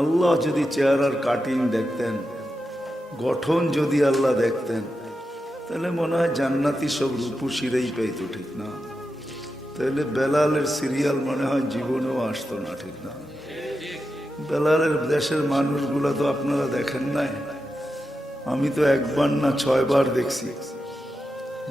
আল্লাহ যদি চেহারার কাটিং দেখতেন, গঠন যদি আল্লাহ দেখতেন, তাহলে মনে হয় জান্নাতি সব রূপসীরাই পেইতো ঠিক না? তাহলে বেলালের সিরিয়াল মনে হয় জীবনেও আসতো না, ঠিক না? বেলালের দেশের মানুষগুলো তো আপনারা দেখেন নাই? আমি তো একবার না ছয়বার দেখছি।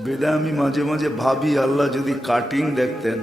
বেদা আমি মাঝে মাঝে ভাবি, আল্লাহ যদি কাটিং দেখতেন,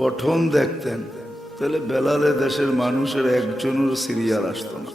গঠন দেখতেন তাহলে বেলালের দেশের মানুষের একজনের সিরিয়াল আসতো না।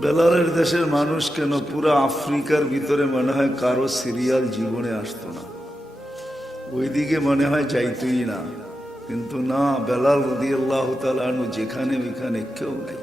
বেলালের দেশের মানুষ কেন পুরো আফ্রিকার ভিতরে মনে হয় কারও সিরিয়াল জীবনে আসতো না? ওইদিকে মনে হয় যাইতই না। কিন্তু না, বেলাল রদি আল্লাহ তালু যেখানে ওইখানে কেউ নেই।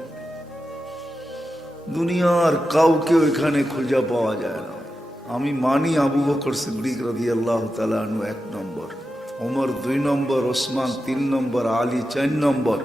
দুনিয়ার কাউকে ওইখানে খুঁজে পাওয়া যায় না। আমি মানি আবু বকর সিদ্দিক রদি আল্লাহ তালু এক নম্বর। ওমর দুই নম্বর, ওসমান তিন নম্বর, আলী চার নম্বর।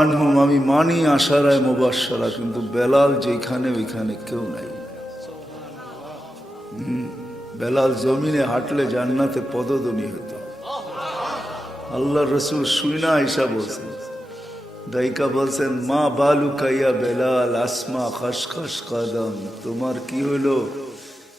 আনহুম, আমি মানি আশারায় মুবাসারা কিন্তু বেলাল যেখানে ওইখানে কেউ নাই। বেলাল জমিনে হাঁটলে জান্নাতে পদধ্বনি হতো। আল্লাহ রসুল শুইনা আইসা বলছেন। দাইকা বলছেন, মা বালু কাইয়া বেলাল, আসমা খস খস কদম, তোমার কি হলো?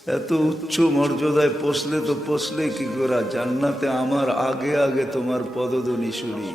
এত উচ্চ মর্যাদায় পৌঁছলে তো পৌঁছলে কি করা? জান্নাতে আমার আগে আগে তোমার পদধ্বনি শুনি।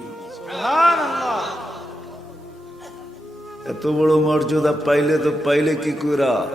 এত বড় মর্যাদা পাইলে তো পাইলে কি করা?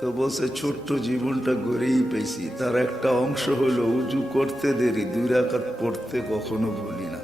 তো বলছে, ছোট্ট জীবনটা গড়েই পেয়েছি। তার একটা অংশ হলো উজু করতে দেরি, দুই রাকাত পড়তে কখনো ভুলি না।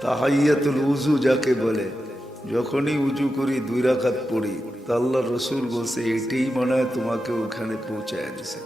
তাহাইয়াতুল উজু যাকে বলে। যখনই উজু করি, দুই রাকাত পড়ি, তা আল্লাহ রসুল বলছে, এটাই মনে হয় তোমাকে ওখানে পৌঁছায় দিছে।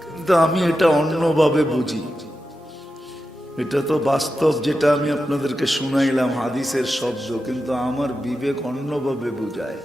কিন্তু আমি এটা অন্যভাবে বুঝি। এটা তো বাস্তব যেটা আমি আপনাদেরকে শুনাইলাম, হাদিসের শব্দ, কিন্তু আমার বিবেক অন্যভাবে বুঝায়।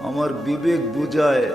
আমার বিবেক বুঝায়,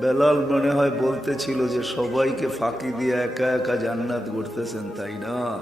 বেলাল মনে হয় বলতেছিল যে, সবাইকে ফাঁকি দিয়ে একা একা জান্নাত করতেছেন তাই না?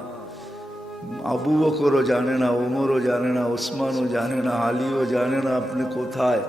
আবু বকরও জানে না, ওমরও জানে না, ওসমানও জানে না, আলীও জানে না আপনি কোথায়।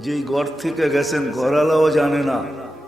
যেই ঘর থেকে গেছেন ঘরালাও জানে না।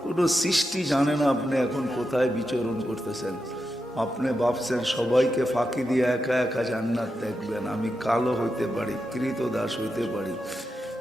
কোনো সৃষ্টি জানে না আপনি এখন কোথায় বিচরণ করতেছেন। আপনি ভাবছেন সবাইকে ফাঁকি দিয়ে একা একা জান্নাত দেখবেন। আমি কালো হইতে পারি কৃত দাস হইতে পারি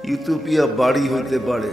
ইউটোপিয়া বাড়ি হইতে পারে।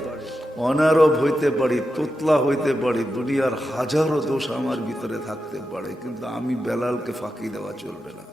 অনারব হইতে পারি, তোতলা হইতে পারি, দুনিয়ার হাজারো দোষ আমার ভিতরে থাকতে পারে, কিন্তু আমি বেলালকে ফাঁকি দেওয়া চলবে না।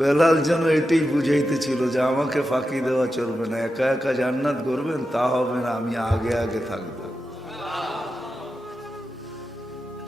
বেলাল যেন এটাই বুঝাইতেছিল যে আমাকে ফাঁকি দেওয়া চলবে না, একা একা জান্নাত করবেন তা হবে না, আমি আগে আগে থাকব।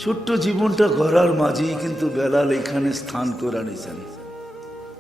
ছোট্ট জীবনটা গড়ার মাঝেই কিন্তু বেলাল এখানে স্থান করে নিছেন।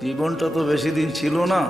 জীবনটা তো বেশি দিন ছিল না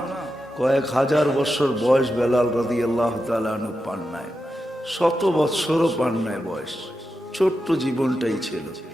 কয়েক হাজার বছর বয়স বেলাল রদি আল্লাহ তালু পান নাই। শত বৎসরও পান নাই বয়স। ছোট্ট জীবনটাই ছিল।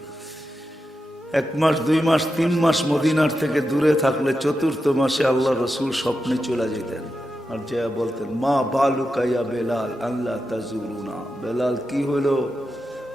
এক মাস, দুই মাস, তিন মাস মদিনার থেকে দূরে থাকলে চতুর্থ মাসে আল্লাহ রসুল স্বপ্নে চলে যেতেন। আর যে বলতেন, মা বালুকাইয়া বেলাল আল্লাহ তাজুরুনা বেলাল, কি হলো?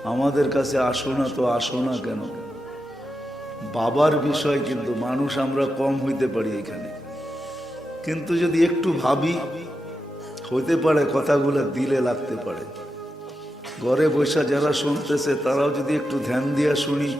আমাদের কাছে আসো না তো আসো না কেন? বাবার বিষয় কিন্তু মানুষ আমরা কম হইতে পারি এখানে। কিন্তু যদি একটু ভাবি, হইতে পারে কথাগুলো দিলে লাগতে পারে। ঘরে বৈশা যারা শুনতেছে, তারাও যদি একটু ধ্যান দিয়া শুনি,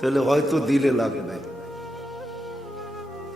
তাহলে হয়তো দিলে লাগবে।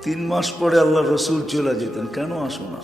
তিন মাস পরে আল্লাহ রসুল চলে যেতেন, কেন আসো না?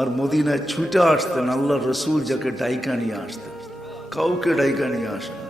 আর মদিনায় ছুটে আসতেন, আল্লাহ রসুল যাকে ডাইকা নিয়ে আসতেন। কাউকে ডাইকা নিয়ে আসেন।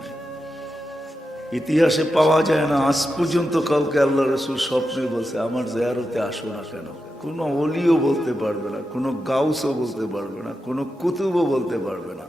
ইতিহাসে পাওয়া যায় না। আজ পর্যন্ত কাউকে আল্লাহ রসুল স্বপ্নে বলছে, আমার জেয়ারতে আসো না কেন? কোনো অলিও বলতে পারবে না, কোনো গাউসও বলতে পারবে না, কোনো কুতুবও বলতে পারবে না,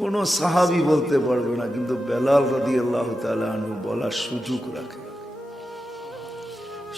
কোনো সাহাবি বলতে পারবে না। কিন্তু বেলাল রদি আল্লাহ তালু বলার সুযোগ রাখে।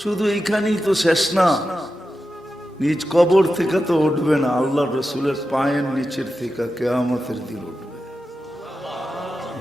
শুধু এইখানেই তো শেষ না। নিজ কবর থেকে তো উঠবে না। আল্লাহ রসুলের পায়ের নিচের থেকে কেয়ামতের দিন উঠবে।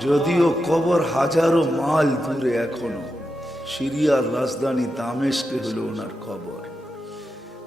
যদিও কবর হাজারো মাইল দূরে এখনও, সিরিয়ার রাজধানী দামেশকে হলো ওনার কবর।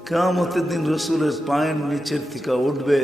কেয়ামতের দিন রসুলের পায়ের নিচের থেকে উঠবে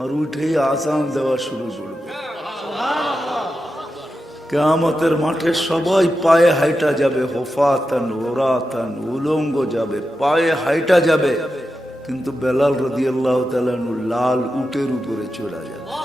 আর উঠেই আজান দেওয়া শুরু করবে। কেয়ামতের মাঠে সবাই পায়ে হাইটা যাবে, হোফাতান, ওরাতান, উলঙ্গ যাবে, পায়ে হাইটা যাবে, কিন্তু বেলাল রদি আল্লাহ লাল উটের উপরে চলে যাবে।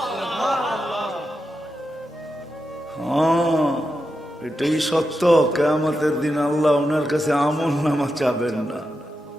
এটাই সত্য। কেয়ামতের দিন আল্লাহ ওনার কাছে আমল নামা চাবেন না।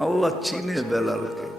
আল্লাহ চিনে বেলালকে।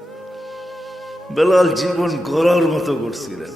বেলাল জীবন গড়ার মতো করছিলেন।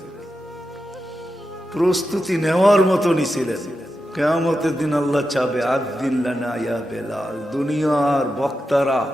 প্রস্তুতি নেওয়ার মতো নিছিলেন। কেয়ামতের দিন আল্লাহ চাবে আদিল্লানা ইয়া বেলাল, দুনিয়ার বক্তারা,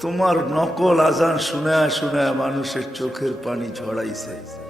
তোমার নকল আজান শুনায় শুনায় মানুষের চোখের পানি ঝড়াইছে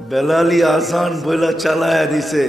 বেলালি আজান বইলা চালায়া দিছে।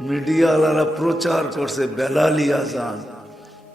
মিডিয়াওয়ালারা প্রচার করছে বেলালি আজান।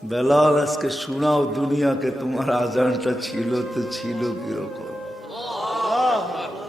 বেলাল আজকে শোনাও দুনিয়াকে, তোমার আজানটা ছিল তো ছিল কীরকম?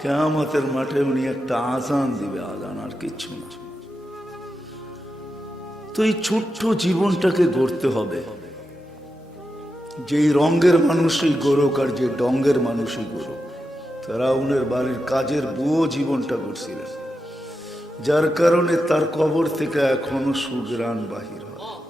কেয়ামতের মাঠে উনি একটা আজান দিবে, আজান আর কিচ্ছু না। তো এই ছোট্ট জীবনটাকে গড়তে হবে। যেই রঙের মানুষই গড়ুক আর যে ডঙ্গের মানুষই গড়ুক তারা উনের বাড়ির কাজের বুয়ো জীবনটা করছিলেন যার কারণে তার কবর থেকে এখনও সুগ্রাণ বাহির হয়।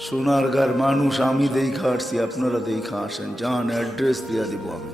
সোনারগার মানুষ, আমি দেখা আসছি, আপনারা দেখা আসেন। যান অ্যাড্রেস দিয়া দিব আমি।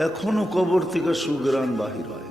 এখনও কবর থেকে সুগ্রাণ বাহির হয়।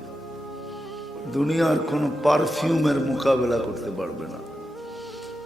দুনিয়ার কোনো পারফিউমের মোকাবেলা করতে পারবে না।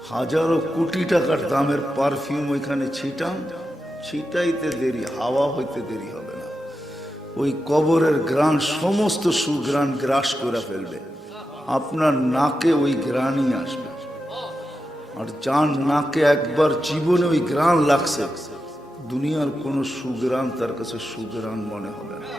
হাজারো কোটি টাকার দামের পারফিউম ওইখানে ছিটান ছিটাইতে দেরি, হাওয়া হইতে দেরি হবে। ওই কবরের গ্রান সমস্ত সুগ্রাণ গ্রাস করে ফেলবে। আপনার নাকে ওই গ্রানই আসবে। আর যার নাকে একবার জীবনে ওই গ্রান লাগছে, দুনিয়ার কোনো সুগ্রাণ তার কাছে সুগ্রাণ মনে হবে না।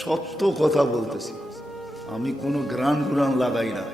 সত্য কথা বলতেছি, আমি কোনো গ্রান গ্রান লাগাই না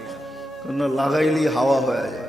কেন লাগাইলেই হাওয়া হয়ে যায়।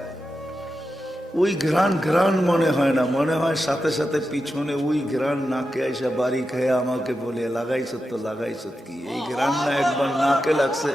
ওই গ্রান গ্রান মনে হয় না, মনে হয় সাথে সাথে পিছনে ওই গ্রান নাকে এসে বাড়ি খেয়ে আমাকে বলে, লাগাইছ তো, লাগাইছ কি? এই গ্রান না একবার নাকে লাগছে।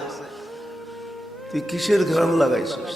তুই কিসের গ্রান লাগাইছিস?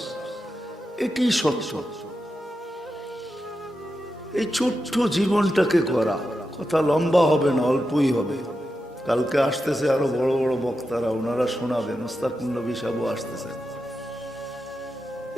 এটি সত্য। এই ছোট্ট জীবনটাকে করা, কথা লম্বা হবে না, অল্পই হবে। কালকে আসতেছে আরও বড় বড় বক্তারা, ওনারা শোনাবে মুস্তাকুল নবী সাহেবও আসতেছে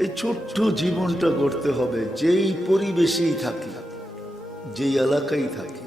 এই ছোট্ট জীবনটা গড়তে হবে। যেই পরিবেশেই থাকি, যেই এলাকায় থাকি,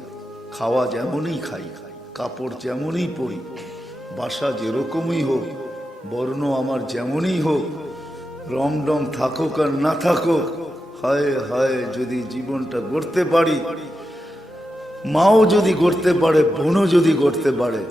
খাওয়া যেমনই খাই, কাপড় যেমনই পরি, বাসা যেরকমই হোক, বর্ণ আমার যেমনই হোক, রং ডং থাকুক আর না থাকুক, হায় হায় যদি জীবনটা গড়তে পারি, মাও যদি করতে পারে, বোনও যদি করতে পারে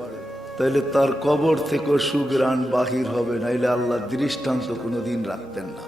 তাহলে তার কবর থেকে সুগ্রাণ বাহির হবে, নাইলে আল্লাহ দৃষ্টান্ত কোনোদিন রাখতেন না।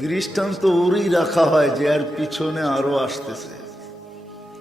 দৃষ্টান্ত ওরই রাখা হয় যে আর পিছনে আরও আসতেছে।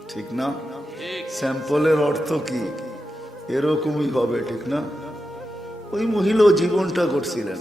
ঠিক না? স্যাম্পলের অর্থ কি? এরকমই হবে, ঠিক না? ওই মহিলাও জীবনটা করছিলেন।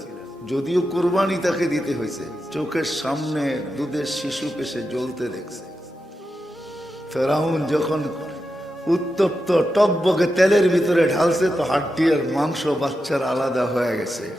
যদিও কোরবানি তাকে দিতে হয়েছে, চোখের সামনে দুধের শিশুকে সে জ্বলতে দেখছে। ফেরাউন যখন উত্তপ্ত টকবকে তেলের ভিতরে ঢালছে, তো হাড্ডি আর মাংস বাচ্চার আলাদা হয়ে গেছে।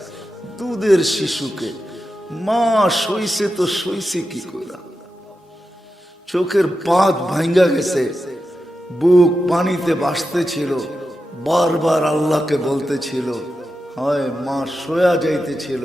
দুধের শিশুকে মা সইছে তো সইছে কি করে চোখের পাত ভাঙ্গা গেছে, বুক পানিতে বাসতেছিল বারবার আল্লাহকে বলতেছিল, হয় মা সোয়া যাইতেছিল।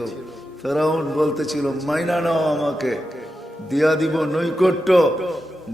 ফেরাউন বলতেছিল, মাইনা নাও আমাকে, দিয়া দিব নৈকট্য।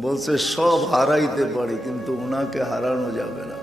বলছে, সব হারাইতে পারি, কিন্তু উনাকে হারানো যাবে না।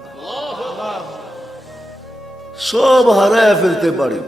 সব হারায় ফেলতে পারি।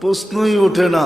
প্রশ্নই ওঠে না।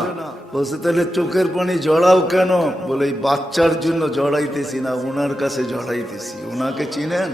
বলছে, তাহলে চোখের পানি জড়াও কেন? বলে, এই বাচ্চার জন্য জড়াইতেছি না ওনার কাছে জড়াইতেছি। ওনাকে চিনেন?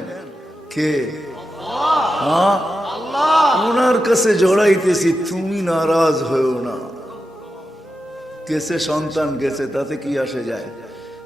কে? হ্যাঁ? ওনার কাছে জড়াইতেছি, তুমি নারাজ হয়েও না। গেছে সন্তান গেছে, তাতে কি আসে যায়?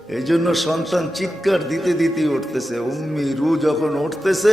এই জন্য সন্তান চিৎকার দিতে দিতে উঠতেছে। উম্মি রু যখন উঠতেছে,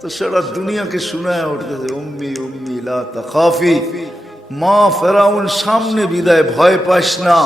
তো সারা দুনিয়াকে শোনায় উঠতেছে, উম্মি উম্মি, লা তাখাফি। মা ফেরাউন সামনে বিদায় ভয় পাস না।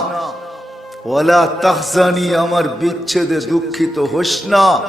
ওয়ালা তাহজানি, আমার বিচ্ছেদে দুঃখিত হোস না।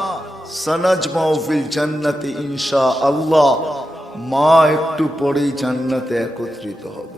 সানাজ মাহফিল জান্নাতে ইনশা আল্লাহ। মা একটু পরেই জান্নাতে একত্রিত হব।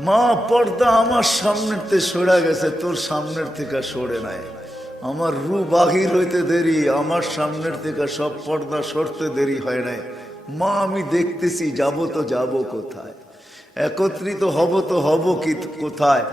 মা, পর্দা আমার সামনের থেকে সরে গেছে, তোর সামনের থেকে সরে নাই। আমার রু বাহির হইতে দেরি, আমার সামনের থেকে সব পর্দা সরতে দেরি হয় নাই। মা, আমি দেখতেছি যাব তো যাব কোথায়? একত্রিত হব তো হব কি কোথায়?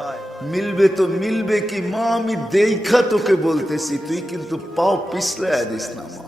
মিলবে তো মিলবে কি? মা, আমি দেখা তোকে বলতেছি, তুই কিন্তু পাও পিছলে দিস না মা।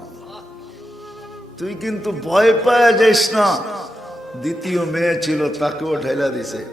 তুই কিন্তু ভয় পায়া যাইস না। দ্বিতীয় মেয়ে ছিল, তাকেও ঢেলা দিছে।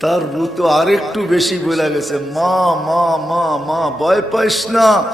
তার ভূত আরেকটু বেশি বলে গেছে, মা মা মা মা, ভয় পাইস না।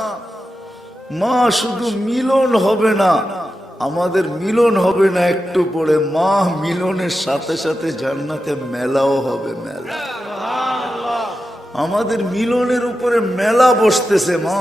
মা, শুধু মিলন হবে না। আমাদের মিলন হবে না একটু পরে, মা মিলনের সাথে সাথে জান্নাতে মেলাও হবে মেলা। আমাদের মিলনের উপরে মেলা বসতেছে, মা।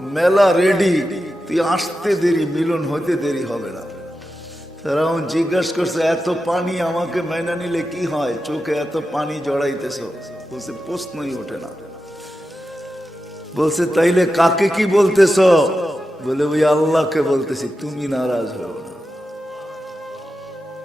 মেলা রেডি তুই আসতে দেরি, মিলন হইতে দেরি হবে না। তারা জিজ্ঞাসা করছে, এত পানি আমাকে মেনে নিলে কি হয়? চোখে এত পানি জড়াইতেছ? বলছে, প্রশ্নই ওঠে না। বলছে, তাইলে কাকে কি বলতেছ? বলে, ওই আল্লাহকে বলতেছি, তুমি নারাজ হও না।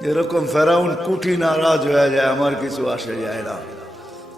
এরকম ফেরাউন কুটি নারাজ হয়ে যায়, আমার কিছু আসে যায় না।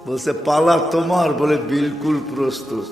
বলছে, পালা তোমার, বলে, বিলকুল প্রস্তুত।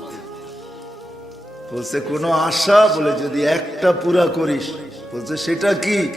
বলছে, কোনো আশা? বলে, যদি একটা পুরা করিস। বলছে, সেটা কি?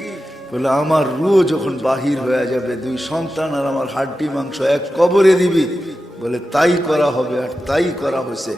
বলে, আমার রু যখন বাহির হয়ে যাবে, দুই সন্তান আর আমার হাড্ডি মাংস এক কবরে দিবি। বলে, তাই করা হবে আর তাই করা হয়েছে।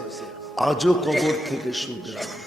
আজও কবর থেকে শুধরা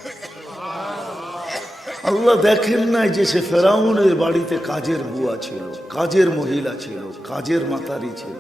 আল্লাহ দেখেন নাই যে সে ফেরাউনের বাড়িতে কাজের বুয়া ছিল, কাজের মহিলা ছিল, কাজের মাতারি ছিল।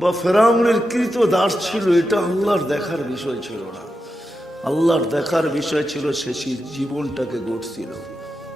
বা ফেরাউনের কৃত দাস ছিল, এটা আল্লাহর দেখার বিষয় ছিল না। আল্লাহর দেখার বিষয় ছিল সে জীবনটাকে গড়ছিল,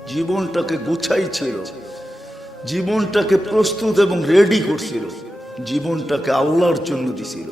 জীবনটাকে গুছাইছিল, জীবনটাকে প্রস্তুত এবং রেডি করছিল, জীবনটাকে আল্লাহর জন্য দিছিল,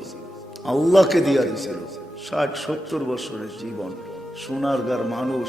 আল্লাহকে দিয়া দিছিল। ষাট, সত্তর বছরের জীবন, সোনারগার মানুষ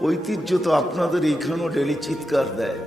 ঐতিহ্য তো আপনাদের এইখানেও ডেলি চিৎকার দেয়।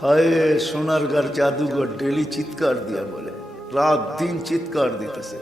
হায়, সোনারগার জাদুঘর ডেলি চিৎকার দিয়া বলে। রাত দিন চিৎকার দিতেছে।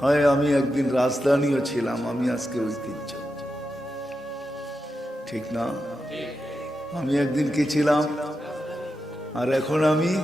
হয়, আমি একদিন রাজধানীও ছিলাম, আমি আজকে ঐতিহ্য। ঠিক না? আমি একদিন কি ছিলাম? আর এখন আমি?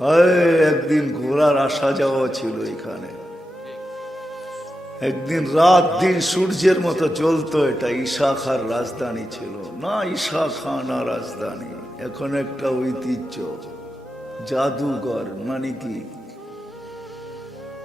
হয়, একদিন ঘোরার আসা যাওয়া ছিল এখানে। একদিন রাত দিন সূর্যের মতো চলতো এটা ঈশা খার রাজধানী ছিল। না ঈশা খান রাজধানী, এখন একটা ঐতিহ্য। জাদুঘর মানে কি?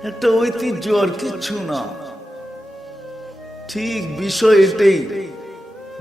একটা ঐতিহ্য আর কিচ্ছু না। ঠিক বিষয় এটাই।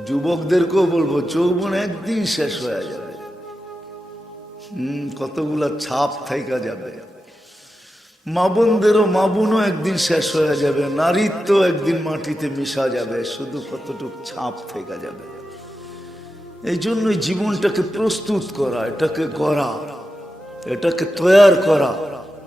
যুবকদেরকেও বলব, যৌবন একদিন শেষ হয়ে যাবে। হম, কতগুলা ছাপ থাইকা যাবে। মা বোনদেরও মা একদিন শেষ হয়ে যাবে নারীত্ব একদিন মাটিতে মিশা যাবে, শুধু কতটুক ছাপ থেকে যাবে। এই জন্যই জীবনটাকে প্রস্তুত করা, এটাকে গড়া, এটাকে তৈয়ার করা,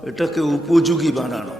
এটাকে উপযোগী বানানো।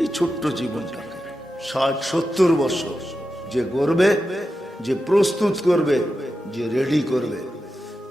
এই ছোট্ট জীবনটাকে, ষাট, সত্তর বছর, যে গড়বে, যে প্রস্তুত করবে, যে রেডি করবে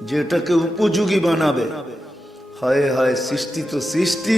যে এটাকে উপযোগী বানাবে। হায় হায়, সৃষ্টি তো সৃষ্টি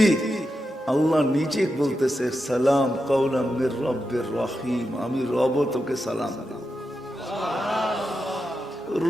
আল্লাহ নিজে বলতেছে, সালাম কৌলাম মির রব্বের রহিম, আমি রব তোকে সালাম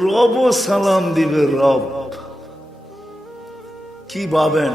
রব সালাম দিবে রব। কি ভাবেন?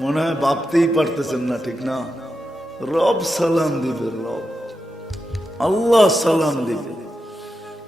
মনে হয় ভাবতেই পারতেছেন না, ঠিক না? রব সালাম দিবে রব। আল্লাহ সালাম দিবে।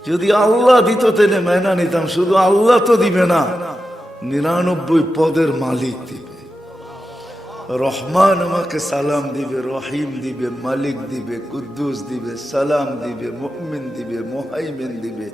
যদি আল্লাহ দিত তাহলে মেনা নিতাম, শুধু আল্লাহ তো দিবে না, নিরানব্বই পদের মালিক দিবে। রহমান আমাকে সালাম দিবে রহিম দিবে মালিক দিবে কুদ্দুস দিবে সালাম দিবে মুমিন দিবে মোহাইমিন দিবে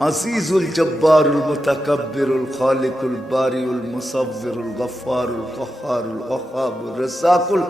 আজিজুল জব্বারুল মুতাকাব্বিরুল খালিকুল বারিউল মুসাব্বিরুল গফফারুল কহারুল ওয়াহাবুর রাসাকুল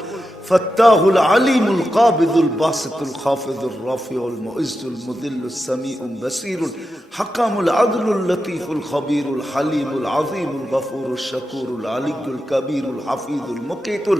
আলিমুল কাবিদুল বাসিতুল খাফিদুল রাফিউল মুইজ্জুল মুদিল্লুস সামিউল বাসিরুল হাকামুল আদলুল লতিফুল খবীরুল হালিমুল আযীমুল গফুরুল শাকুরুল আলিয়ুল কবীরুল হাফিজুল মুকিতুল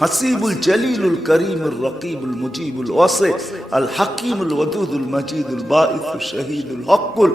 হাসিবুল জলিলুল করিমুল রকিবুল মুজিবুল ওয়াসি আল হাকিমুল ওয়াদুদুল মজিদুল বাঈসুল শহীদুল হকুল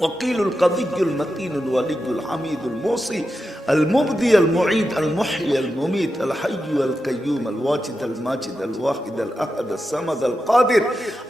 وقيل القضي المتين الولي الحميد الموصي المبدي المعيد المحيي المميت الحي القيوم الواجد الماجد الواحد الأحد الصمد القادر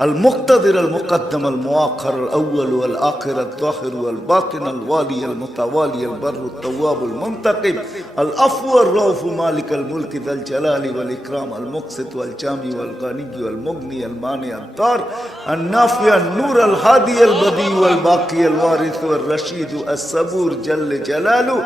المقتدر المقدم المؤخر الأول والآخر الظاهر والباطن الوالي المتوالي البر التواب المنتقم الأفو الرؤوف مالك الملك ذا الجلال والإكرام المقسط والجامي والغني والمغني المانع الدار النافع النور الهادي البديع والباقي ওয়ারিস ওয়ার রশিদ আসাবুর জাল্লে জালালু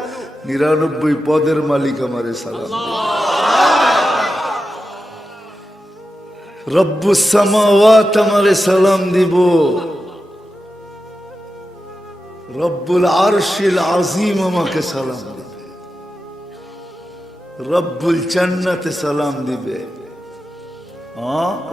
নিরানব্বই পদের মালিক আমারে সালাম। রব্বুস সামাওয়াত আমারে সালাম দিব। রব্বুল আরশিল আজিম আমাকে সালাম দিবে। রব্বুল জান্নাতে সালাম দিবে।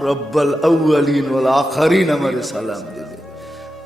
রব্বাল আউয়ালিন ওয়াল আখারিন আমারে সালাম দিবে।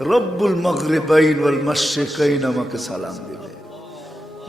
রব্বুল মগরিবাইন ওয়াল মাশরিকাইন আমাকে সালাম দিবে।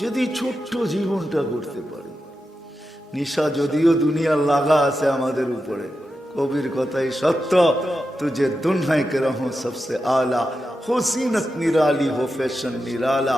যদি ছোট্ট জীবনটা করতে পারি। নিশা যদিও দুনিয়ার লাগা আছে আমাদের উপরে, কবির কথাই সত্য। তুঝে দুনহাই কে রহো সবসে আলা, হোসিনত নিরালি হো ফ্যাশন নিরালা।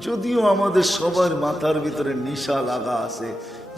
যদিও আমাদের সবার মাথার ভিতরে নিশা লাগা আছে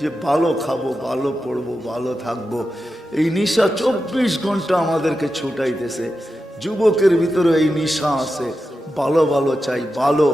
যে ভালো খাব, ভালো পড়ব, ভালো থাকব। এই নিশা চব্বিশ ঘণ্টা আমাদেরকে ছুটাইতেছে। যুবকের ভিতরে এই নেশা আছে। ভালো ভালো চাই, ভালো।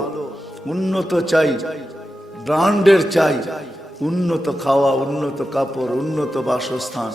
উন্নত চাই ব্রান্ডের চাই। উন্নত খাওয়া, উন্নত কাপড়, উন্নত বাসস্থান।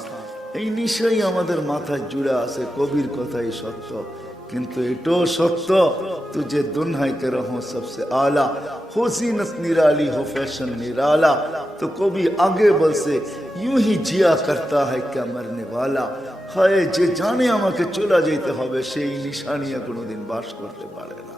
এই নিশাই আমাদের মাথায় জুড়ে আছে, কবির কথাই সত্য। কিন্তু এটাও সত্য তুঝে দুনহাই কে রহো সবসে আলা। হোসিনত নিরালি, হো ফ্যাশন নিরালা। তো কবি আগে বলছে, ইউহি জিয়া করতা হ্যা মরনে ওয়ালা? হায়, যে জানে আমাকে চলে যেতে হবে, সেই নিশা নিয়ে কোনোদিন বাস করতে পারে না।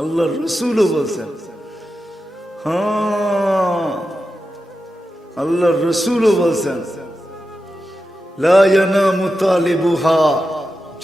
আল্লাহ রসুলও বলছেন হ্যাঁ আল্লাহ রসুলও বলছেন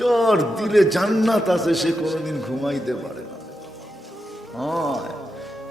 যার দিলে জান্নাত আছে, সে কোনোদিন ঘুমাইতে পারে না। হ্যাঁ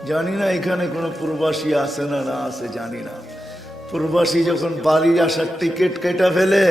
জানি না এখানে কোনো প্রবাসী আছে না না আছে, জানি না। প্রবাসী যখন বাড়ি আসার টিকিট কেটে ফেলে,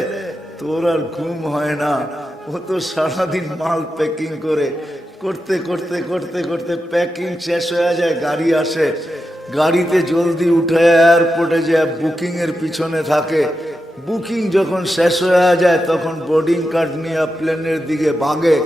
তোর আর ঘুম হয় না। ও তো সারাদিন মাল প্যাকিং করে, করতে করতে করতে করতে প্যাকিং শেষ হয়ে যায়, গাড়ি আসে। গাড়িতে জলদি উঠে এয়ারপোর্টে যে বুকিং এর পিছনে থাকে। বুকিং যখন শেষ হয়ে যায়, তখন বোর্ডিং কার্ড নিয়ে প্লেনের দিকে ভাগে।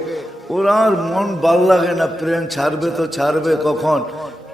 ওরা আর মন ভালো লাগে না প্লেন ছাড়বে তো ছাড়বে কখন?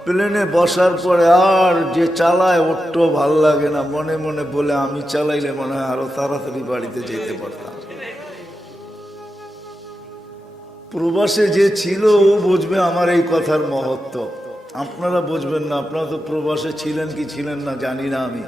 প্লেনে বসার পরে আর যে চালায় ওট্টো ভালো লাগে না। মনে মনে বলে, আমি চালাইলে মনে হয় আরও তাড়াতাড়ি বাড়িতে যেতে পারতাম। প্রবাসে যে ছিল, ও বুঝবে আমার এই কথার মহত্ব। আপনারা বুঝবেন না, আপনারা তো প্রবাসে ছিলেন কি ছিলেন না, জানি না আমি।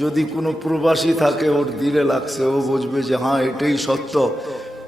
যদি কোনো প্রবাসী থাকে, ওর দিলে লাগছে। ও বুঝবে যে হ্যাঁ এটাই সত্য।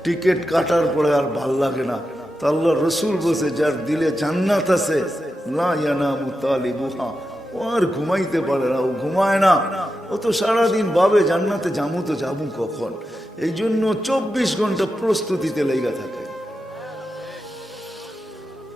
টিকিট কাটার পরে আর ভালো লাগে না। তা আল্লাহ রসুল বসে যার দিলে জান্নাত আছে আর ঘুমাইতে পারে না, ও ঘুমায় না। ও তো সারাদিন ভাবে জান্নাতে যাব তো যাব কখন? এই জন্য চব্বিশ ঘণ্টা প্রস্তুতিতে লেগে থাকে।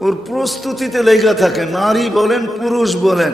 ওর প্রস্তুতিতে লেগা থাকে, নারী বলেন, পুরুষ বলেন,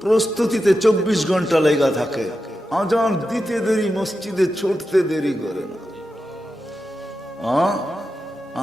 প্রস্তুতিতে চব্বিশ ঘণ্টা লেগা থাকে। আজান দিতে দেরি, মসজিদে ছুটতে দেরি করে না?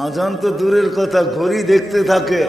আজান তো দূরের কথা, ঘড়ি দেখতে থাকে।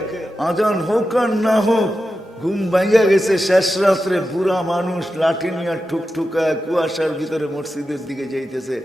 আজান হোক আর না হোক, ঘুম ভাঙা গেছে। শেষ রাত্রে বুড়া মানুষ লাঠি নিয়ে ঠুকঠুকায় কুয়াশার ভিতরে মসজিদের দিকে যাইতেছে।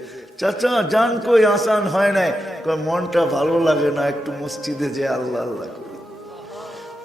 চাচা জান কই, আসান হয় নাই। মনটা ভালো লাগে না, একটু মসজিদে যে আল্লাহ আল্লাহ করি।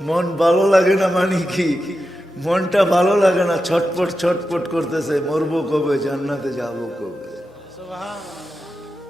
মন ভালো লাগে না মানে কি? মনটা ভালো লাগে না, ছটপট ছটপট করতেছে, মরবো কবে, জান্নাতে যাব কবে?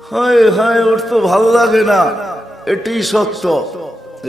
হায় হায়, ওর তো ভালো লাগে না। এটাই সত্য।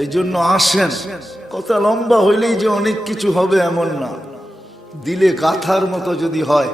এই জন্য আসেন। কথা লম্বা হইলেই যে অনেক কিছু হবে এমন না। দিলে গাথার মতো যদি হয়,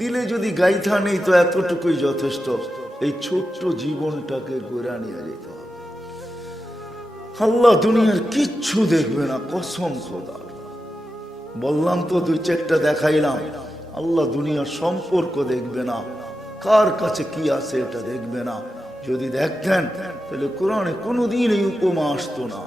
দিলে যদি গাইথা নেই তো এতটুকুই যথেষ্ট। এই ছোট্ট জীবনটাকে গোড়া নিয়ে যেতে আল্লাহ দুনিয়ার কিচ্ছু দেখবে না, কসম খোদা। বললাম তো দুই চারটা দেখাইলাম। আল্লাহ দুনিয়ার সম্পর্ক দেখবে না। কার কাছে কি আছে এটা দেখবে না। যদি দেখতেন, তাহলে কোরআনে কোনোদিন এই উপমা আসতো না।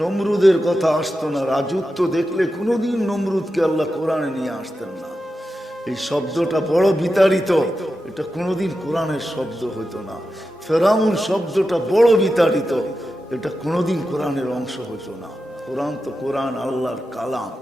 নমরুদের কথা আসতো না, রাজত্ব দেখলে কোনোদিন নমরুদকে আল্লাহ কোরআনে নিয়ে আসতেন না। এই শব্দটা বড় বিতাড়িত, এটা কোনোদিন কোরআনের শব্দ হতো না। ফেরাউন শব্দটা বড় বিতাড়িত, এটা কোনোদিন কোরআনের অংশ হতো না। কোরআন তো কোরআন, আল্লাহর কালাম,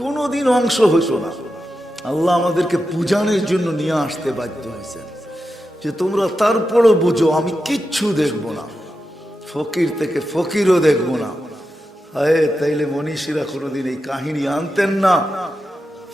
কোনোদিন অংশ হতো না। আল্লাহ আমাদেরকে পূজানের জন্য নিয়ে আসতে বাধ্য হয়েছেন। যে তোমরা তারপরও বুঝো, আমি কিচ্ছু দেখব না। ফকির থেকে ফকিরও দেখব না। হায় তাইলে মনীষীরা কোনোদিন এই কাহিনী আনতেন না।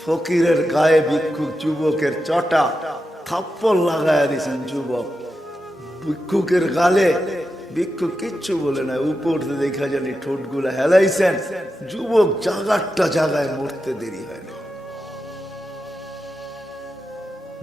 ফকিরের গায়ে ভিক্ষুক যুবকের চটা থাপ্পড় লাগায় দিয়েছেন যুবক। ভিক্ষুকের গালে ভিক্ষুক কিচ্ছু বলে না, উপর দেখা জানি ঠোঁটগুলো হেলাইছেন। যুবক জাগারটা জাগায় মরতে দেরি হয় না।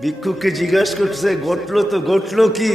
ভিক্ষুককে জিজ্ঞাসা করছে, ঘটলো তো, ঘটলো কি?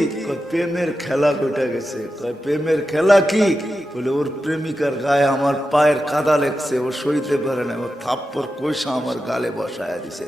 প্রেমের খেলা ঘটে গেছে। প্রেমের খেলা কি? বলে, ওর প্রেমিকার গায়ে আমার পায়ের কাদা লেগছে, ও সইতে পারে না, ও থাপ্পর কইসা আমার গালে বসায় দিছে।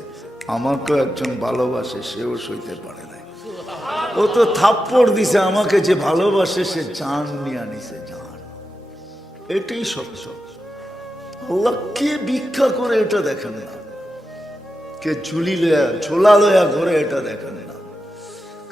আমাকেও একজন ভালোবাসে, সেও সইতে পারে না ও তো থাপ্পড় দিছে, আমাকে যে ভালোবাসে, সে জান নিয়ে আনিছে জান। এটাই সত্য। আল্লাহ কে ভিক্ষা করে এটা দেখেন না? কে ঝুলি লয়া, ঝোলা লয়া ঘরে এটা দেখেন না।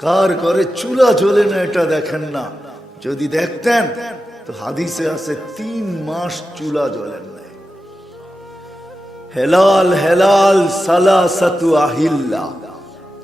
কার ঘরে চুলা জ্বলে না এটা দেখেন না। যদি দেখতেন, তো হাদিসে আছে তিন মাস চুলা জ্বলেন নাই হেলাল হেলাল সালা সাতু আহিল্লা।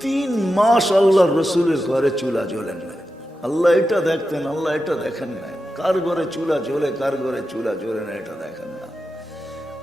তিন মাস আল্লাহ রসুলের ঘরে চুলা জ্বলেন নাই আল্লাহ এটা দেখতেন, আল্লাহ এটা দেখেন না। কার ঘরে চুলা জ্বলে, কার ঘরে চুলা জ্বলে না এটা দেখেন না।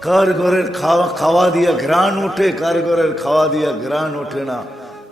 কার ঘরের খাওয়া খাওয়া দিয়া ঘ্রাণ ওঠে কার ঘরের খাওয়া দিয়া ঘ্রাণ ওঠে না।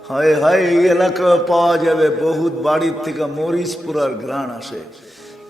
হায় হায়, এই এলাকায় পাওয়া যাবে, বহুত বাড়ির থেকে মরিচ পোড়ার ঘ্রাণ আসে।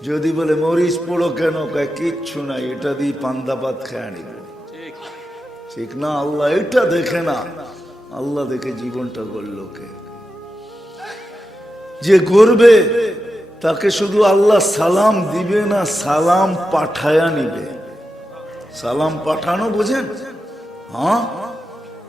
যদি বলে মরিচ পোড়ো কেন কিচ্ছু নাই, এটা দিয়ে পান্দাপাত খেয়ে নিব। ঠিক না, আল্লাহ এটা দেখে না। আল্লাহ দেখে জীবনটা গড়ল কে? যে গড়বে, তাকে শুধু আল্লাহ সালাম দিবে না, সালাম পাঠায়া নিবে। সালাম পাঠানো, বোঝেন? হ্যাঁ?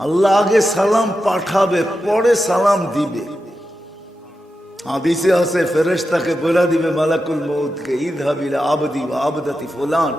আল্লাহ আগে সালাম পাঠাবে, পরে সালাম দিবে। হাদিসে আছে, ফেরেশতাকে বলে দিবে, মালাকুল মউতকে ঈদ হাবিলা আবদি বা আবদাতি ফুলান।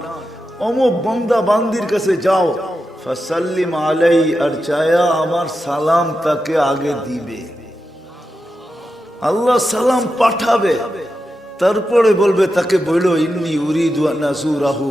অমুক বন্দা বান্দির কাছে যাও, ফাসাল্লিম আলাই আর চায়া আমার সালাম তাকে আগে দিবে। আল্লাহ সালাম পাঠাবে, তারপরে বলবে তাকে বলল ইন্নি উরিদু নাজুরাহু।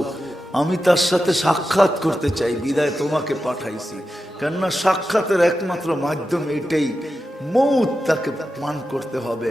আমি তার সাথে সাক্ষাৎ করতে চাই, বিদায় তোমাকে পাঠাইছি। কেননা সাক্ষাতের একমাত্র মাধ্যম এটাই, মৌত তাকে পান করতে হবে।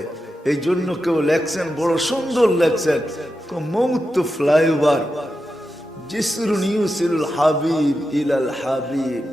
এই জন্য কেউ লেখছেন, বড় সুন্দর লেখছেন মৌত তো ফ্লাইওভার। জিসরুন ইউসিলুল হাবিব ইলাল হাবিব।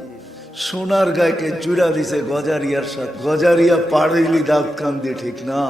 সোনার গায়কে জুড়া দিছে গজারিয়ার সাথে। গজারিয়া পাড়িলি দাঁত কান দিয়ে ঠিক না?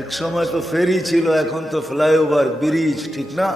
এক সময় তো ফেরি ছিল, এখন তো ফ্লাইওভার, ব্রিজ, ঠিক না?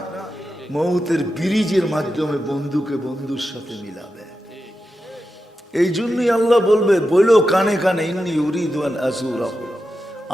মৌতের ব্রিজের মাধ্যমে বন্ধুকে বন্ধুর সাথে মিলাবে। এই জন্যই আল্লাহ বলবে, বলো কানে কানে, ইন্নি উরিদান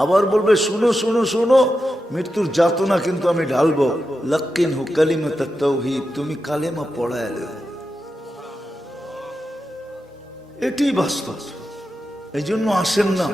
আবার বলবে, শুনো শুনো শুনো, মৃত্যুর যাতনা কিন্তু আমি ঢালবো। লক্কিন হু কালিমত তৌহিদ তুমি কালেমা পড়ায় এটি বাস্তব। এই জন্য আসেন না,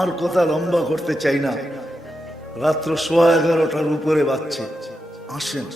আর কথা লম্বা করতে চাই না। রাত্র সোয়া এগারোটার উপরে বাচ্চে আসেন।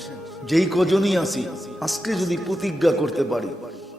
যেই কজনই আসি, আজকে যদি প্রতিজ্ঞা করতে পারি,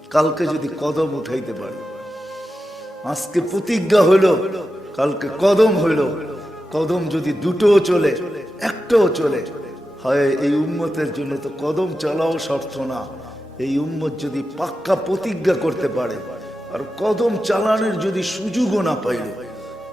কালকে যদি কদম উঠাইতে পারি। আজকে প্রতিজ্ঞা হইল, কালকে কদম হইল। কদম যদি দুটোও চলে, একটাও চলে, হয়, এই উম্মতের জন্য তো কদম চলাও শর্ত না। এই উম্মত যদি পাক্কা প্রতিজ্ঞা করতে পারে, আর কদম চালানোর যদি সুযোগও না পাইল,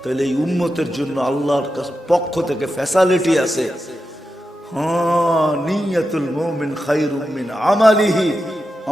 তাহলে এই উম্মতের জন্য আল্লাহর পক্ষ থেকে ফ্যাসালিটি আছে। হ্যাঁ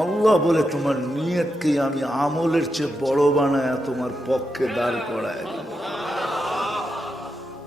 আল্লাহ বলে, তোমার নিয়তকে আমি আমলের চেয়ে বড় বানায় তোমার পক্ষে দাঁড় করায়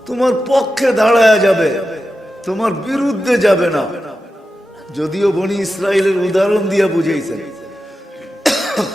তোমার পক্ষে দাঁড়ায় যাবে, তোমার বিরুদ্ধে যাবে না। যদিও বনি ইসরায়েলের উদাহরণ দিয়া বুঝাইছেন,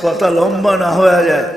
কথা লম্বা না হয়ে যায়।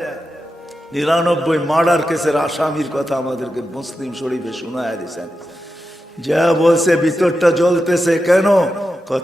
নিরানব্বই মার্ডার কেসের আসামির কথা আমাদেরকে মুসলিম শরীফে শোনায় দিয়েছেন যা বলছে, ভিতরটা জ্বলতেছে কেন?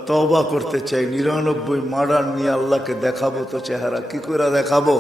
তওবা করতে চাই। নিরানব্বই মার্ডার নিয়ে আল্লাহকে দেখাবো তো চেহারা। কি করে দেখাবো?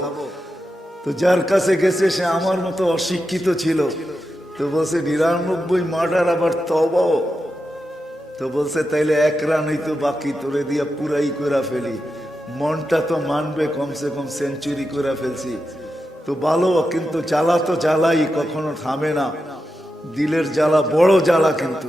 তো যার কাছে গেছে, সে আমার মতো অশিক্ষিত ছিল। তো বলছে, নিরানব্বই মার্ডার আবার তবাও তো বলছে, তাইলে এক রানই তো বাকি, তোরে দিয়া পুরাই করে ফেলি। মনটা তো মানবে, কমসে কম সেঞ্চুরি করে ফেলছি। তো ভালো, কিন্তু জ্বালা তো জ্বালাই, কখনো থামে না। দিলের জ্বালা, বড় জ্বালা কিন্তু।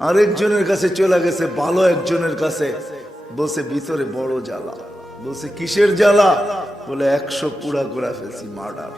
আরেকজনের কাছে চলে গেছে, ভালো একজনের কাছে। বলছে, ভিতরে বড় জ্বালা। বলছে, কিসের জ্বালা? বলে, একশো পুরা করে ফেলছি, মার্ডার।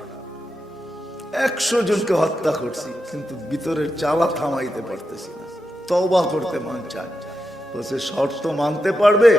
একশো জনকে হত্যা করছি, কিন্তু ভিতরের জ্বালা থামাইতে পারতেছি না। তওবা করতে মন চায়। বলছে, শর্ত মানতে পারবে?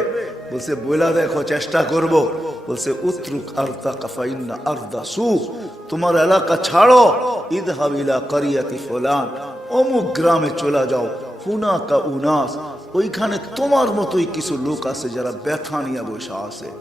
বলছে, বইলা দেখো, চেষ্টা করব। বলছে, উত্রুক আর্দা কাফাইন্না আর্দা সু। তোমার এলাকা ছাড়ো। ইদহাব কারিয়াতি ফুলান। অমুক গ্রামে চলে যাও। হুনাকা উনাস। ওইখানে তোমার মতোই কিছু লোক আছে যারা ব্যথা নিয়ে বসে আছে।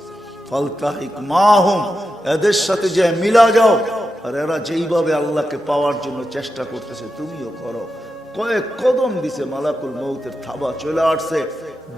ফালতাহিক মাহুম। এদের সাথে যে মিলা যাও। আর এরা যেইভাবে আল্লাহকে পাওয়ার জন্য চেষ্টা করতেছে, তুমিও করো। কয়েক কদম দিছে মালাকুল মৌতের থাবা চলে আসছে।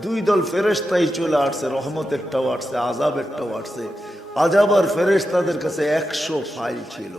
দুই দল ফেরেস্তাই চলে আসছে। রহমতেরটাও আসছে আজাবেরটাও আসছে। আজাবার ফেরেস্তাদের কাছে একশো ফাইল ছিল।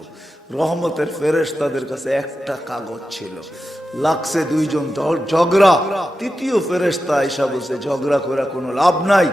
রহমতের ফেরেস্তাদের কাছে একটা কাগজ ছিল। লাগছে দুইজন ঝগড়া। তৃতীয় ফেরেস্তা এসা বলছে, ঝগড়া করা কোনো লাভ নাই।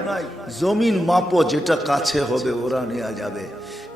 জমিন মাপো, যেটা কাছে হবে ওরা নেওয়া যাবে।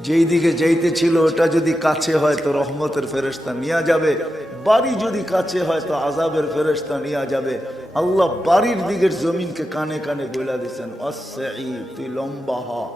যেই দিকে যাইতে ছিল ওটা যদি কাছে হয় তো রহমতের ফেরেস্তা নেওয়া যাবে। বাড়ি যদি কাছে হয় তো আজাবের ফেরেস্তা নেওয়া যাবে। আল্লাহ বাড়ির দিকের জমিনকে কানে কানে বইলা দিচ্ছেন অসঈ তুই লম্বা হ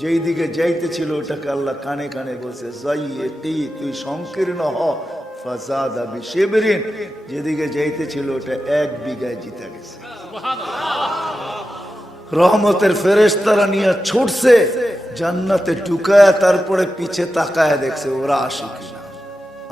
যেই দিকে যাইতেছিল, ওটাকে আল্লাহ কানে কানে বলছে তুই সংকীর্ণ হ যেদিকে যাইতে ছিল ওটা এক বিঘায় জিতে গেছে। রহমতের নিয়ে ছুটছে, জান্নাতে ঢুকায় তারপরে পিছে তাকায় দেখছে, ওরা আসে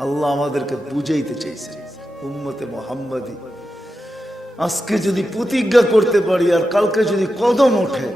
আল্লাহ আমাদেরকে বুঝাইতে চাইছে, উম্মতে মোহাম্মদী, আজকে যদি প্রতিজ্ঞা করতে পারি আর কালকে যদি কদম ওঠে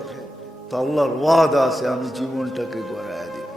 আল্লাহর ওয়াদা আছে, আমি জীবনটাকে গড়ায় দিব।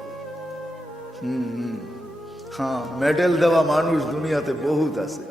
হ্যাঁ মেডেল দেওয়া মানুষ দুনিয়াতে বহুত আছে।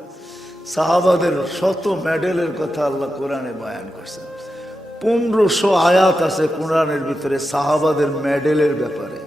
সাহাবাদের শত মেডেলের কথা আল্লাহ কোরআনে বয়ান করছেন। পনেরোশো আয়াত আছে কোরআনের ভিতরে সাহাবাদের মেডেলের ব্যাপারে।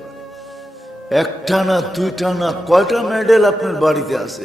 একটা না দুইটা না কয়টা মেডেল আপনার বাড়িতে আছে?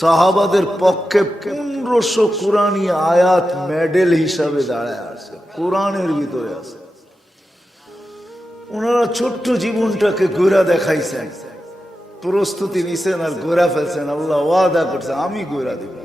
সাহাবাদের পক্ষে পনেরোশো কোরআনী আয়াত মেডেল হিসাবে দাঁড়ায় আছে, কোরআনের ভিতরে আছে। ওনারা ছোট্ট জীবনটাকে গোরা দেখাইছেন প্রস্তুতি নিছেন আর গোরা ফেলছেন আল্লাহ ওয়াদা করছে আমি গোরা দিব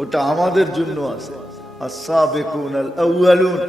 ওটা আমাদের জন্য আছে السابقون الأولون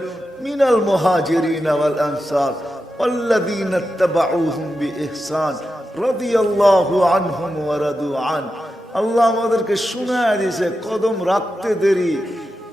من المهاجرين والأنصار والذين اتبعوهم بإحسان رضي الله عنهم ورضوا عنه আল্লাহ আমাদেরকে শোনায় দিয়েছে কদম রাখতে দেরি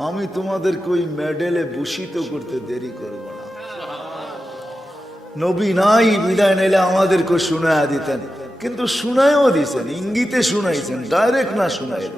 আমি তোমাদেরকে ওই মেডেলে ভূষিত করতে দেরি করব না নবী নাই, বিদায় নিলে আমাদেরকে শোনায় দিতেন। কিন্তু শুনায়ও দিছেন, ইঙ্গিতে শুনাইছেন ডাইরেক্ট না শুনাইল।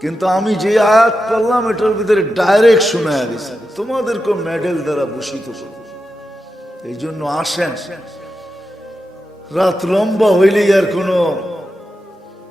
কিন্তু আমি যে আয়াত পড়লাম, এটার ভিতরে ডাইরেক্ট শুনায় দিছেন তোমাদেরকে মেডেল দ্বারা ভূষিত এই জন্য আসেন। রাত লম্বা হইলেই আর কোনো,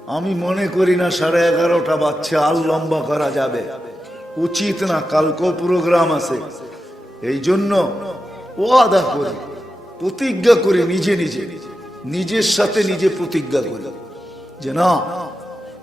আমি মনে করি না সাড়ে এগারোটা বাচ্চা আর লম্বা করা যাবে। উচিত না, কালকেও প্রোগ্রাম আছে। এই জন্য ওয়াদা করি। প্রতিজ্ঞা করি নিজে নিজে, নিজের সাথে নিজে প্রতিজ্ঞা করি যে না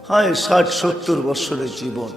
হ্যাঁ ষাট, সত্তর বছরের জীবন,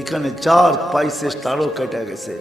এখানে চার পাইসে তারও কেটে গেছে।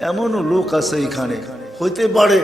এমনও লোক আছে এখানে। হইতে পারে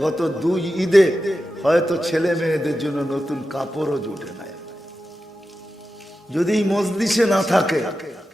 গত দুই ঈদে হয়তো ছেলে মেয়েদের জন্য নতুন কাপড়ও জুটে নাই। যদি মজলিসে না থাকে,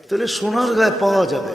তাহলে সোনার গায়ে পাওয়া যাবে।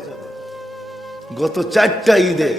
গত চারটা ঈদে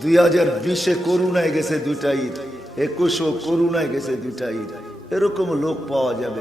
দুই হাজার বিশে করুণায় গেছে দুইটা ঈদ। একুশও করুণায় গেছে দুটা ঈদ। এরকম লোক পাওয়া যাবে।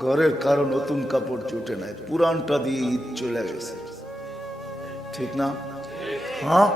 ঘরের কারও নতুন কাপড় জুটে নাই। পুরানটা দিয়ে ঈদ চলে গেছে। ঠিক না? হ্যাঁ?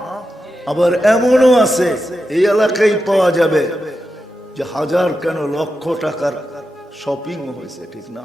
আবার এমনও আছে, এই এলাকায় পাওয়া যাবে যে হাজার কেন লক্ষ টাকার শপিং হয়েছে, ঠিক না?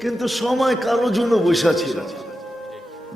কিন্তু সময় কারও জন্য বসা ছিল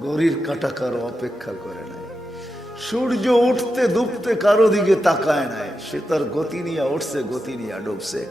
গরির কাটা কারও অপেক্ষা করে নাই। সূর্য উঠতে ডুবতে কারও দিকে তাকায় নাই। সে তার গতি নিয়ে উঠছে, গতি নিয়ে ডুবছে।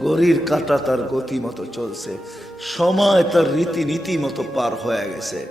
গরির কাটা তার গতি মতো চলছে। সময় তার রীতি নীতি মতো পার হয়ে গেছে।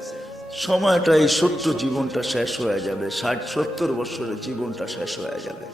সময়টা এই ছোট্ট জীবনটা শেষ হয়ে যাবে। ষাট, সত্তর বছরের জীবনটা শেষ হয়ে যাবে।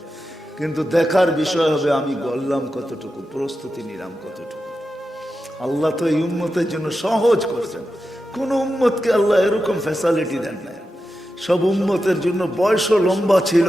কিন্তু দেখার বিষয় হবে, আমি গড়লাম কতটুকু? প্রস্তুতি নিলাম কতটুকু? আল্লাহ তো এই উম্মতের জন্য সহজ করছেন। কোন উম্মতকে আল্লাহ এরকম ফ্যাসিলিটি দেন না সব উম্মতের জন্য বয়সও লম্বা ছিল,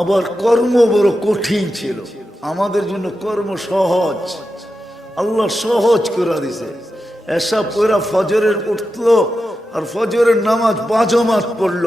আবার কর্ম বড় কঠিন ছিল। আমাদের জন্য কর্ম সহজ। আল্লাহ সহজ করে দিছে। এসব পুরা ফজরের উঠল আর ফজরের নামাজ বাজমাত পড়ল।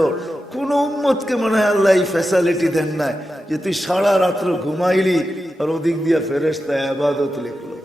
কোন উম্মতকে মনে হয় আল্লাহ এই ফ্যাসিলিটি দেন নাই যে তুই সারা রাত্র ঘুমাইলি আর ওদিক দিয়ে ফেরেস্তা আবাদত লিখলো।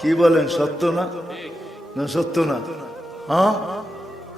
কি বলেন, সত্য না? না সত্য না? হ্যাঁ?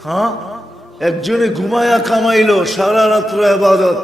হ্যাঁ? একজনে ঘুমায়া কামাইলো, সারা রাত্র আবাদত।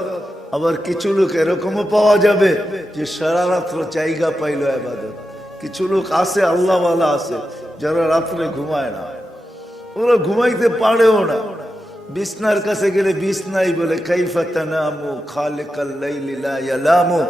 আবার কিছু লোক এরকমও পাওয়া যাবে যে সারা রাত্র জায়গা পাইলো আবাদত। কিছু লোক আছে, আল্লাহওয়ালা আছে, যারা রাত্রে ঘুমায় না। ওরা ঘুমাইতে পারেও না। বিছনার কাছে গেলে বিছনাই বলে, কাইফা তানামু খালিকাল লাইলি লা ইয়ালামু?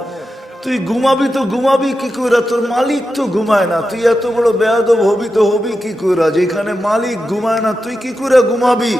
তুই ঘুমাবি তো ঘুমাবি, কি কইরা? তোর মালিক তো ঘুমায় না। তুই এত বড় বেয়াদব হবি তো হবি, কি কইরা? যেখানে মালিক ঘুমায় না, তুই কি কইরা ঘুমাবি?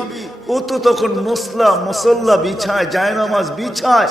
ও তো তখন মসলা, মসল্লা বিছায়, জায়নামাজ বিছায়,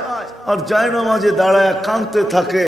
আর জায়নামাজে দাঁড়ায় কাঁদতে থাকে।